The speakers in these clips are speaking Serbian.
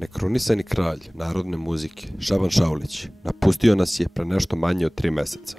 Nekrunisani kralj narodne muzike, Šaban Šaulić, napustio nas je pre nešto manje od tri meseca,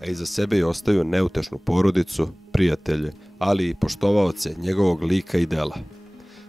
a iza sebe je ostavio neutešnu porodicu, prijatelje, ali i poštovaoce njegovog lika i dela.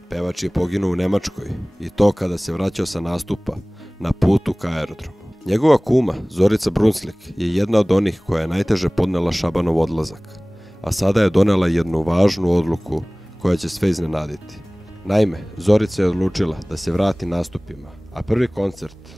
Pevač je poginuo u Nemačkoj i to kada se vraćao sa nastupa na putu ka aerodromu. Njegova kuma, Zorica Brunslik, je jedna od onih koja je najteže podnela Šabanov odlazak, a sada je donela jednu važnu odluku koja će sve iznenaditi. Naime, Zorica je odlučila da se vrati nastupima, a prvi koncert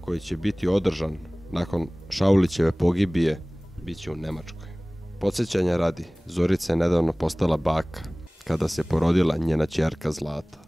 koji će biti održan nakon Šaulićeve pogibije bit će u Nemačkoj. Podsećanja radi, Zorica je nedavno postala baka kada se porodila njena ćerka Zlata,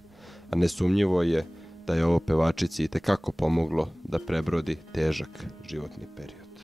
a nesumnjivo je da je ovo pevačici i tekako pomoglo da prebrodi težak životni period.